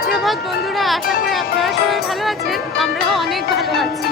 সুপ্রভাত বন্ধুরা, আশা করি আপনারা সবাই ভালো আছেন, আমরাও অনেক ভালো আছি।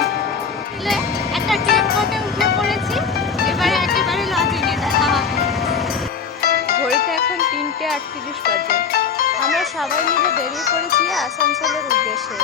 একটা ট্রেন পথে উঠে পড়েছি, এবারে একেবারে লজে দেখা হবে। ঘড়িতে এখন তিনটে আটত্রিশ বাজে। আমরা সবাই মিলে বেরিয়ে পড়েছি আসানসোলের উদ্দেশ্যে।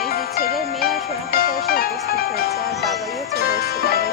এই যে ছেলে মেয়ে আর সোনাপাতা এসে উপস্থিত হয়েছে, আর বাবাইও চলে এসেছে, বাবাই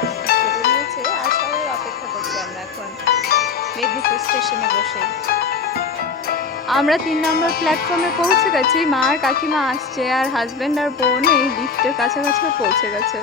নিয়েছে, আর সবাই অপেক্ষা করছি আমরা এখন মেদিনীপুর স্টেশনে বসে। আমরা তিন নম্বর প্ল্যাটফর্মে পৌঁছে গেছি। মা আর কাকিমা আসছে আর হাজব্যান্ড আর বোন এই লিফটের কাছাকাছি পৌঁছে গেছে।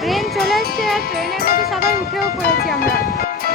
ট্রেন চলে এসছে, আর ট্রেনের মধ্যে সবাই উঠেও পড়েছি আমরা।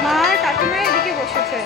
মা আর কাকিমা এদিকে বসেছে।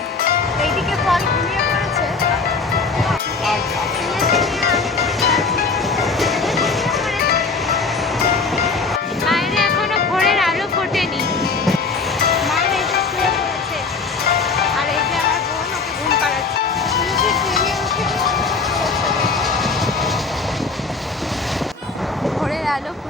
এইদিকে ফল ঘুমিয়ে পড়েছে।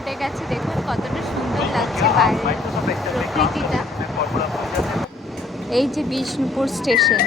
ফুটে গেছে, দেখুন কতটা সুন্দর লাগছে প্রকৃতিটা। এই যে বিষ্ণুপুর স্টেশন,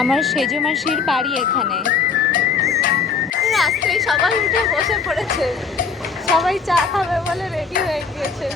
আমার সেজো মাসির বাড়ি এখানে। রাস্তায় সবাই উঠে বসে পড়েছে। সবাই চা খাবে বলে রেডি হয়ে গিয়েছে।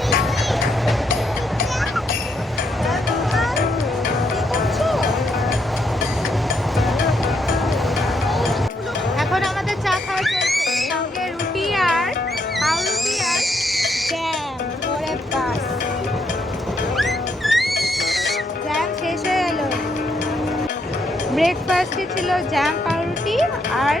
ব্রেকফাস্টে ছিল জ্যাম পাউরুটি আর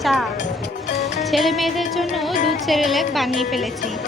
চা। ছেলে মেয়েদের জন্য দুধ সেরেলাক বানিয়ে ফেলেছি।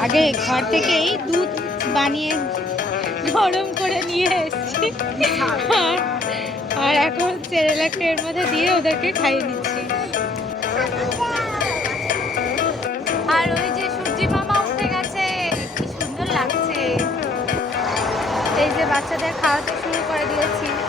আগে ঘর থেকেই দুধ বানিয়ে গরম করে নিয়ে এসেছি। আর- এখন সেরেলাকটা মধ্যে দিয়ে ওদেরকে খাইয়ে দিচ্ছি। আর ওই যে সূর্যি মামা উঠে গেছে, কি সুন্দর লাগছে। এই যে বাচ্চাদের খাওয়াতে শুরু করে দিয়েছি।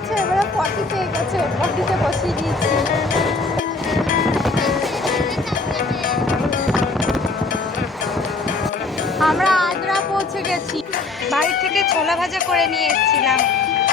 গেছে এবারে পটি পেয়ে গেছে পটিতে বসিয়ে দিয়েছি। আমরা আগ্রা পৌঁছে গেছি। বাড়ি থেকে ছোলা ভাজা করে নিয়ে এসেছিলাম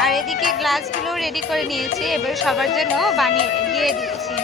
আর এদিকে গ্লাসগুলো রেডি করে নিয়েছি এবার সবার জন্য বানিয়ে দিয়ে দিচ্ছি।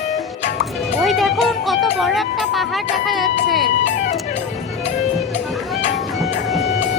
ওই দেখুন কত বড় একটা পাহাড় দেখা যাচ্ছে।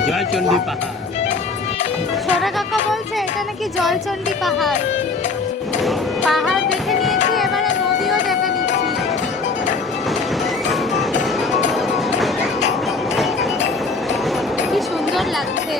জয়চণ্ডী পাহাড়। ছোটা কাকা বলছে, এটা নাকি জলচণ্ডী পাহাড়। পাহাড় দেখে নিয়েছি, এবারে নদীও দেখে নিচ্ছি। কি সুন্দর লাগছে।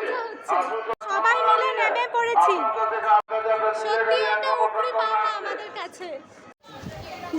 মজা হচ্ছে। সবাই মিলে নেমে পড়েছি। সত্যি এটা উপরি পাওনা আমাদের কাছে।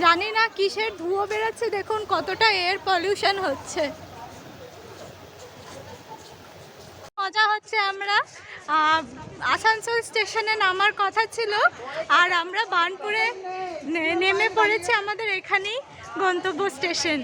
জানি না কিসের ধুয়ো বেরোচ্ছে, দেখুন কতটা এয়ার পলিউশন হচ্ছে। মজা হচ্ছে আমরা আসানসোল স্টেশনে নামার কথা ছিল, আর আমরা বার্নপুরে নেমে পড়েছি আমাদের এখানেই গন্তব্য স্টেশন।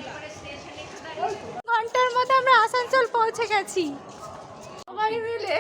ঘণ্টার মধ্যে আমরা আসানসোল পৌঁছে গেছি। সবাই মিলে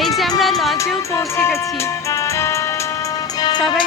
এই যে আমরা লজেও পৌঁছে গেছি। সবাই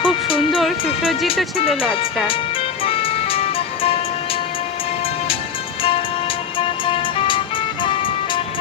খুব সুন্দর সুসজ্জিত ছিল লজটা।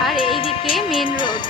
আর এইদিকে মেন রোড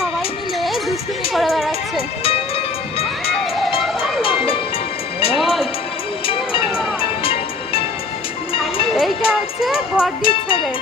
সবাই মিলে দুষ্টুমি করে বেড়াচ্ছে। এইটা হচ্ছে বড়দির ছেলে।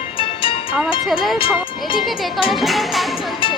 আমার ছেলের এদিকে ডেকোরেশনের কাজ চলছে।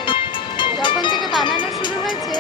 যখন থেকে বানানো শুরু হয়েছে,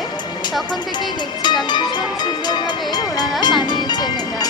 তখন থেকেই দেখছিলাম ভীষণ সুন্দরভাবে ওনারা বানিয়েছেন এটা।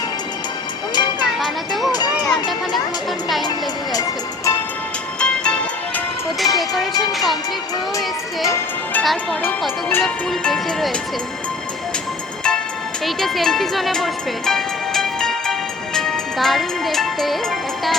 বানাতেও ঘন্টাখানেক মতন টাইম লেগে গেছে। ওদের ডেকোরেশন কমপ্লিট হয়েও এসছে তারপরেও কতগুলো ফুল বেঁচে রয়েছে। এইটা সেলফি জোনে বসবে। দারুণ দেখতে একটা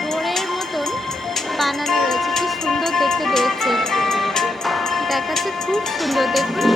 ডোরের মতন বানানো রয়েছে কি সুন্দর দেখতে পেয়েছে। দেখাচ্ছে খুব সুন্দর দেখুন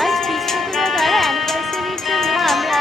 আজ কৃষ্ণচন্দ্র অ্যানিভার্সারির জন্য আমরা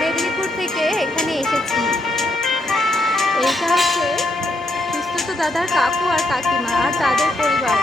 মেদিনীপুর থেকে এখানে এসেছি। এইটা হচ্ছে দাদার কাকু আর কাকিমা আর তাদের পরিবার।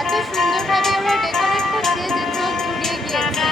এত সুন্দরভাবে ওরা ডেকোরেট করছে যে চোখ জুড়িয়ে গিয়েছে।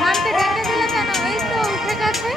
মানতে ডেকে দিলে কেন? এই তো উঠে গেছে।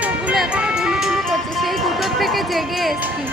চোখগুলো এখনও ধুলু ধুলু করছে। সেই দুটোর থেকে জেগে এসছি।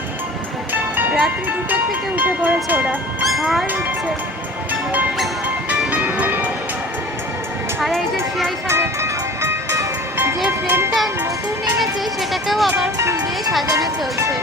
রাত্রি দুটোর থেকে উঠে পড়েছে ওরা। আর উঠছে। আর এই যে সিআই সাহেব যে ফ্রেমটা নতুন এনেছে সেটাকেও আবার ফুল দিয়ে সাজানো চলছে।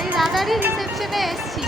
এই দাদারই রিসেপশনে এসছি।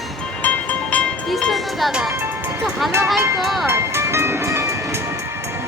কৃষ্ণ দাদা একটু ভালো হাই কর।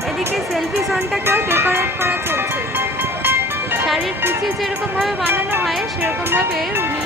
এদিকে সেলফি জোনটাকেও ডেকোরেট করা চলছে। শাড়ির কুচি যেরকমভাবে বানানো হয় সেরকমভাবে উনি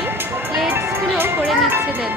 প্লেটসগুলো করে নিচ্ছিলেন।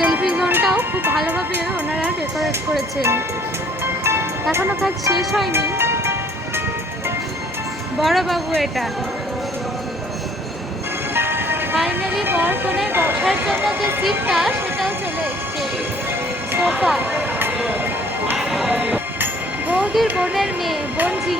সেলফি জোনটাও খুব ভালোভাবে ওনারা ডেকোরেট করেছেন। এখনও কাজ শেষ হয়নি। বড় বাবু এটা। ফাইনালি বর কোণে বসার জন্য যে সিটটা সেটাও চলে এসছে। সোফা বৌদির বোনের মেয়ে বঞ্জি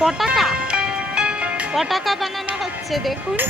পটাকা। পটাকা বানানো হচ্ছে, দেখুন।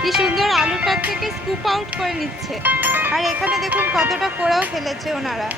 কি সুন্দর আলুটার থেকে স্কুপ আউট করে নিচ্ছে। আর এখানে দেখুন কতটা করেও ফেলেছে ওনারা।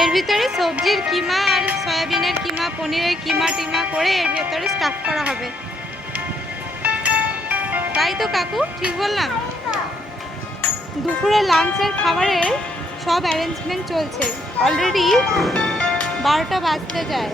এর ভিতরে সবজির কিমা আর সয়াবিনের কিমা, পনিরের কিমা টিমা করে এর ভেতরে স্টাফ করা হবে। তাই তো কাকু, ঠিক বললাম? দুপুরে লাঞ্চের খাবারের সব অ্যারেঞ্জমেন্ট চলছে। অলরেডি বারোটা বাজতে যায়।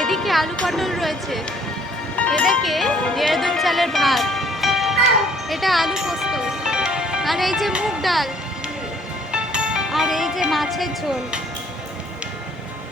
এদিকে আলু পটল রয়েছে। এটাকে দেড়দিন চালের ভাত। এটা আলু পোস্ত। আর এই যে মুগ ডাল। আর এই যে মাছের ঝোল।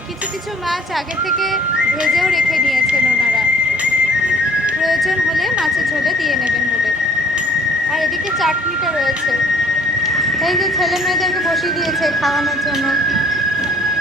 কিছু কিছু মাছ আগে থেকে ভেজেও রেখে নিয়েছেন ওনারা। প্রয়োজন হলে মাছের ঝোলে দিয়ে নেবেন বলে। আর এদিকে চাটনিটা রয়েছে। এই যে ছেলে মেয়েদেরকে বসিয়ে দিয়েছে খাওয়ানোর জন্য।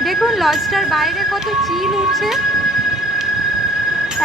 দেখুন, লজটার বাইরে কত চিল উঠছে।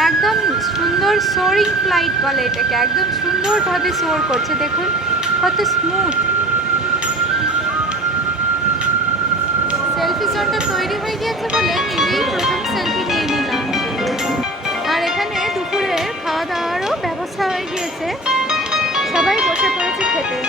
একদম সুন্দর সোরিং ফ্লাইট বলে এটাকে। একদম সুন্দরভাবে সোর করছে। দেখুন, কত স্মুথ সেলফি জোনটা তৈরি হয়ে গিয়েছে বলে নিজেই প্রথম সেলফি নিয়ে নিলাম। আর এখানে দুপুরে খাওয়া দাওয়ারও ব্যবস্থা হয়ে গিয়েছে। সবাই বসে পড়েছে খেতে।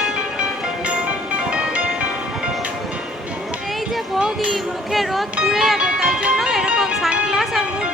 এই যে বৌদি, মুখে রোদ পুড়ে যাবে তাই জন্য এরকম সানগ্লাস আর মুখ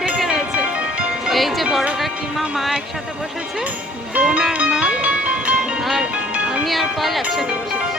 এই যে বড় কাকিমা, মা একসাথে বসেছে, বোন আর মা, আর আমি আর পল একসাথে বসেছি।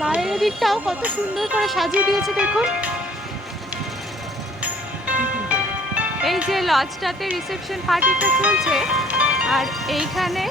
বাইরের দিকটাও কত সুন্দর করে সাজিয়ে দিয়েছে, দেখুন। এই যে লজটাতে রিসেপশন পার্টিটা চলছে, আর এইখানে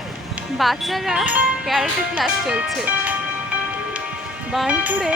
বাচ্চারা ক্যারেটে ক্লাস চলছে বার্নপুরে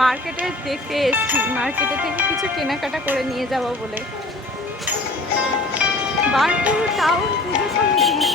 মার্কেটে দেখতে এসেছি। মার্কেটে থেকে কিছু কেনাকাটা করে নিয়ে যাব বলে। বার্নপুর টাউন পুজো সমিতি,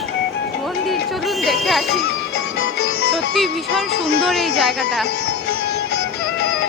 মন্দির, চলুন দেখে আসি। সত্যি ভীষণ সুন্দর এই জায়গাটা।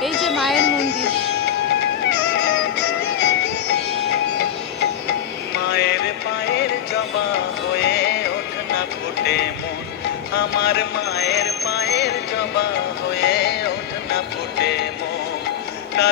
এই যে মায়ের মন্দির। মায়ের পায়ের জবা হয়ে ওঠ না ফুটে মন। আমার মায়ের পায়ের জবা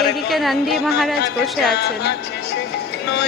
এদিকে নন্দী মহারাজ বসে আছেন।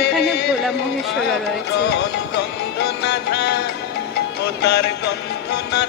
এখানে ভোলা মহেশ্বরা রয়েছে।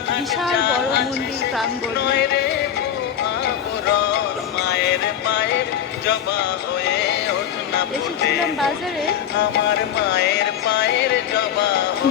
বিশাল বড় মন্দির প্রাঙ্গণ।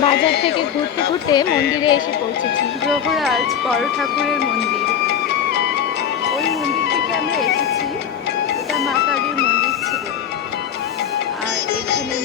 বাজার। থেকে ঘুরতে ঘুরতে মন্দিরে এসে পৌঁছেছি। গ্রহরাজ বড় ঠাকুরের মন্দির।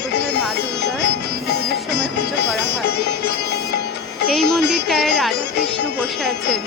এখানে বোধহয় মা দুর্গার পুজোর সময় পুজো করা হয়। এই মন্দিরটায় রাধাকৃষ্ণ বসে আছেন।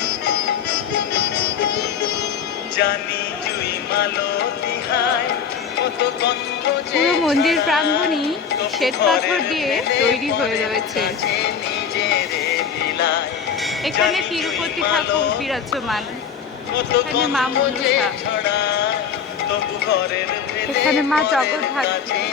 জানি জুই মালো তিহায় কত গন্ধ যে পুরো মন্দির প্রাঙ্গণই শ্বেত পাথর দিয়ে তৈরি হয়ে রয়েছে। এখানে তিরুপতি ঠাকুর বিরাজমান। এখানে মা ঘরের এখানে মা জগদ্ধাত্রী।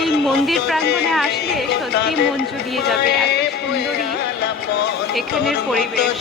এই মন্দির প্রাঙ্গণে আসলে সত্যি মন জুড়িয়ে যাবে সুন্দরী এখানের পরিবেশ।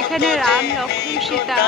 এখানে রাম, লক্ষ্মণ, সীতা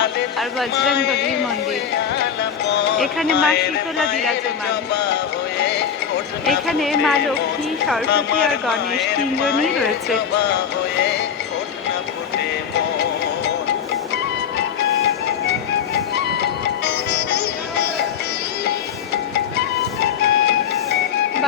আর বজরং বলির মন্দির। এখানে মা শীতলা বিরাজমান। এখানে মা লক্ষ্মী, সরস্বতী আর গণেশ তিনজনই রয়েছে।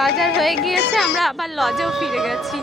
বাজার হয়ে গিয়েছে, আমরা আবার লজেও ফিরে গেছি।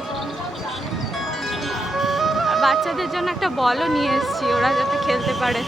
বাচ্চাদের জন্য একটা বলও নিয়ে এসেছি, ওরা যাতে খেলতে পারে।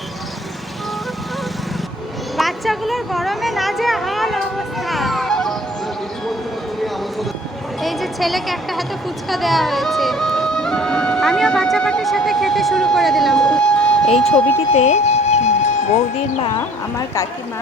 বাচ্চাগুলোর গরমে না যে হাল অবস্থা। এই যে ছেলেকে একটা হাতে ফুচকা দেওয়া হয়েছে। আমিও বাচ্চা পাটির সাথে খেতে শুরু করে দিলাম। এই ছবিটিতে বৌদির মা, আমার কাকিমা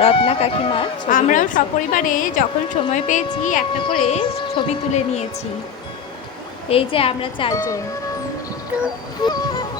রত্না কাকিমার আমরাও সপরিবারে যখন সময় পেয়েছি একটা করে ছবি তুলে নিয়েছি। এই যে আমরা চারজন।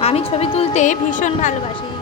আমি ছবি তুলতে ভীষণ ভালোবাসি।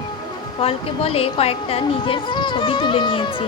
ফলকে বলে কয়েকটা নিজের ছবি তুলে নিয়েছি।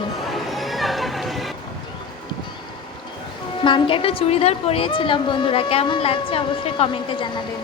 মামকে একটা চুড়িদার পরিয়েছিলাম বন্ধুরা। কেমন লাগছে অবশ্যই কমেন্টে জানাবেন।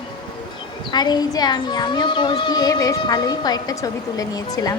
আর এই যে আমি আমিও পোজ দিয়ে বেশ ভালোই কয়েকটা ছবি তুলে নিয়েছিলাম।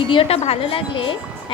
ভিডিওটা ভালো লাগলে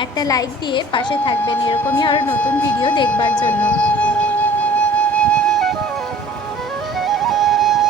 একটা লাইক দিয়ে পাশে থাকবেন। এরকমই আরও নতুন ভিডিও দেখবার জন্য।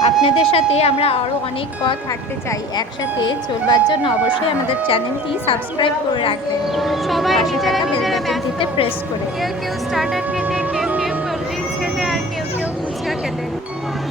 আপনাদের সাথে আমরা আরও অনেক পথ হাঁটতে চাই একসাথে চলবার জন্য। অবশ্যই আমাদের চ্যানেলটি সাবস্ক্রাইব করে রাখবেন। সবাই নিজেরা নিজেরা ব্যক্তিতে প্রেস করে কেউ কেউ স্টার্টার খেতে কেউ কেউ কোল্ড ড্রিঙ্কস খেতে আর কেউ কেউ ফুচকা খেতে।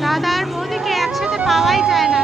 দাদা আর বৌদিকে একসাথে পাওয়াই যায় না।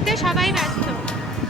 দিতে সবাই ব্যস্ত।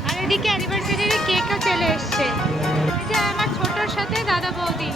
আর এদিকে অ্যানিভার্সারির কেকও চলে এসছে। এই যে আমার ছোটোর সাথে দাদা বৌদি।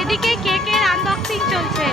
এদিকে কেকের আনবক্সিং চলছে।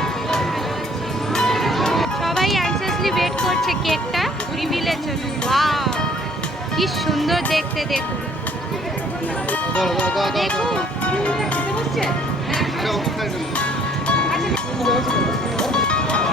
সবাই অ্যান্সিয়াসলি ওয়েট করছে কেকটা রিভিলের জন্য। ওয়াও কি সুন্দর দেখতে, দেখুন। দেখুন।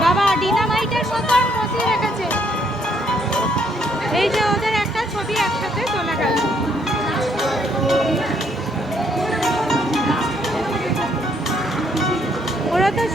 বাবা, ডিনামাইটের মতন বসিয়ে রেখেছে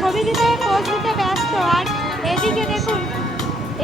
ছবি দিতে পোজ দিতে ব্যস্ত, আর এদিকে দেখুন,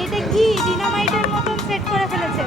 এইটা কি ডিনামাইটের মতন সেট করে ফেলেছে।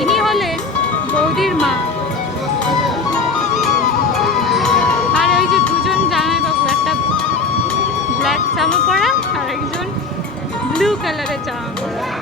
ইনি হলেন বৌদির মা। আর ওই যে দুজন জামাইবাবু একটা ব্ল্যাক জামা পরা আর একজন ব্লু কালারের জামা পরা।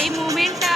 এই মুমেন্টটা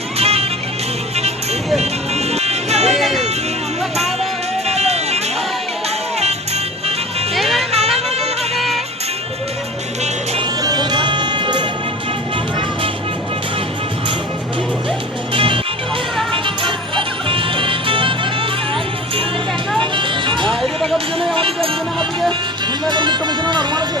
કમિશનર નર્મલ છે.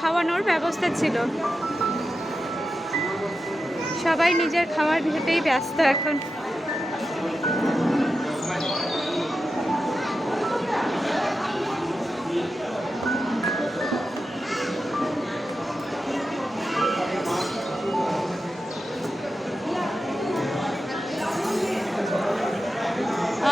খাওয়ানোর ব্যবস্থা ছিল। সবাই নিজের খাবার ভেতেই ব্যস্ত এখন।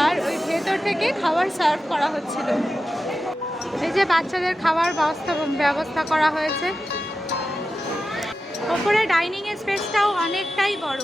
আর ওই ভেতর থেকে খাবার সার্ভ করা হচ্ছিল। এই যে বাচ্চাদের খাবার ব্যবস্থা ব্যবস্থা করা হয়েছে। ওপরে ডাইনিং স্পেসটাও অনেকটাই বড়।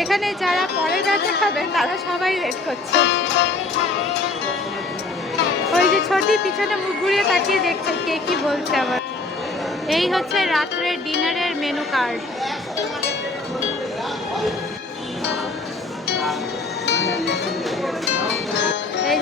এখানে যারা পরে যাতে খাবেন তারা সবাই রেট করছে। ওই যে ছোটি পিছনে মুখ ঘুরিয়ে তাকিয়ে দেখছে কে কি বলছে আবার। এই হচ্ছে রাত্রের ডিনারের মেনু কার্ড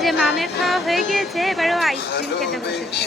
যে মামের খাওয়া হয়ে গিয়েছে এবারে ও আইসক্রিম খেতে বসেছে।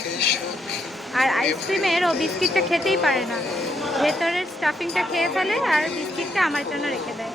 আর আইসক্রিমের ও বিস্কিটটা খেতেই পারে না। ভেতরের স্টাফিংটা খেয়ে ফেলে আর বিস্কিটটা আমার জন্য রেখে দেয়।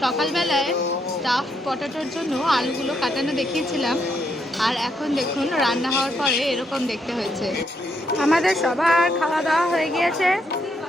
সকালবেলায় স্টাফ পটাটোর জন্য আলুগুলো কাটানো দেখিয়েছিলাম। আর এখন দেখুন রান্না হওয়ার পরে এরকম দেখতে হয়েছে। আমাদের সবার খাওয়া দাওয়া হয়ে গিয়েছে।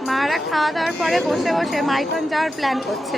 মারা খাওয়া দাওয়ার পরে বসে বসে মাইথন যাওয়ার প্ল্যান করছে।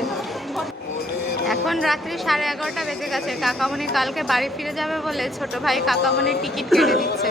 এখন রাত্রি সাড়ে এগারোটা বেজে গেছে। কাকামণি কালকে বাড়ি ফিরে যাবে বলে ছোট ভাই কাকামণির টিকিট কেটে দিচ্ছে।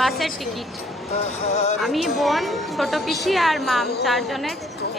বাসের টিকিট। আমি বোন, ছোট পিসি আর মাম চারজনে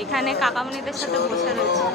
এখানে কাকামণিদের সাথে বসে রয়েছে।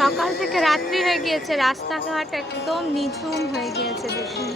সকাল থেকে রাত্রি হয়ে গিয়েছে। রাস্তাঘাট একদম নিঝুম হয়ে গিয়েছে দেখুন।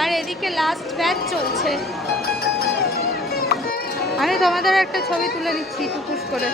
আর এদিকে লাস্ট ব্যাচ চলছে। আমি তোমাদের একটা ছবি তুলে নিচ্ছি, টুকুস করে।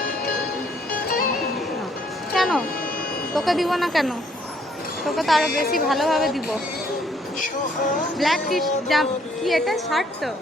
কেন? তোকে দিব না কেন? তোকে তো আরও বেশি ভালোভাবে দিব। ব্ল্যাক টি কি এটা? শার্ট তো?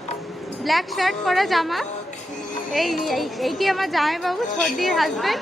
ব্ল্যাক শার্ট পরা জামা? এই, এই- এইটি আমার জামাইবাবু, ছর্দির হাজব্যান্ড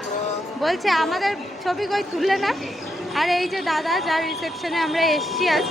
বলছে, আমাদের ছবি কই তুললে না আর এই যে দাদা, যার রিসেপশনে আমরা এসছি আজ,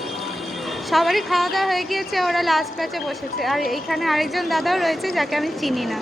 সবারই খাওয়া দাওয়া হয়ে গিয়েছে, ওরা লাস্ট ব্যাচে বসেছে। আর এইখানে আরেকজন দাদাও রয়েছে, যাকে আমি চিনি না।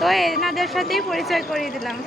তো এনাদের সাথেই পরিচয় করিয়ে দিলাম।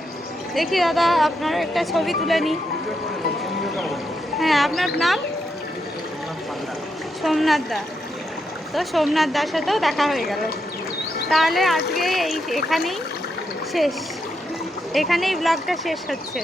দেখি দাদা, আপনার একটা ছবি তুলে নিই। হ্যাঁ আপনার নাম? সোমনাথ দা। তো সোমনাথ দার সাথেও দেখা হয়ে গেল। তাহলে আজকে এই এখানেই শেষ। এখানেই ব্লগটা শেষ হচ্ছে।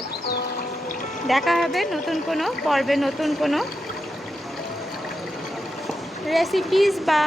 দেখা হবে নতুন কোনো পর্বে, নতুন কোনো রেসিপিস বা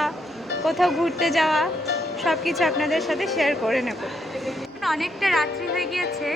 কোথাও ঘুরতে যাওয়া সব কিছু আপনাদের সাথে শেয়ার করে নেব। অনেকটা রাত্রি হয়ে গিয়েছে।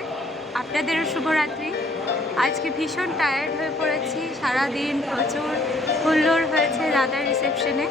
আপনাদেরও শুভরাত্রি। আজকে ভীষণ টায়ার্ড হয়ে পড়েছি, সারাদিন প্রচুর হুল্লোড় হয়েছে দাদার রিসেপশনে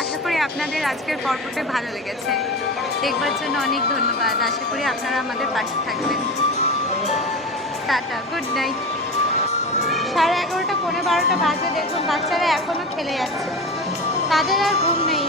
আশা করি আপনাদের আজকের পর্বটা ভালো লেগেছে। দেখবার জন্য অনেক ধন্যবাদ। আশা করি আপনারা আমাদের পাশে থাকবেন। টাটা গুড নাইট সাড়ে এগারোটা পনেরো বারোটা বাজে, দেখুন বাচ্চারা এখনও খেলে যাচ্ছে। তাদের আর ঘুম নেই।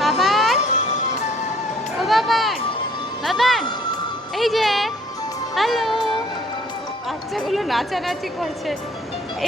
বাবার ও বাবার বাবান! এই যে! হ্যালো। বাচ্চাগুলো নাচানাচি করছে।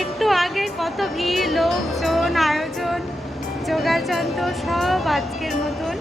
একটু আগে কত ভিড়, লোকজন, আয়োজন যোগাযন্ত্র সব আজকের মতন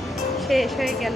শেষ হয়ে গেল।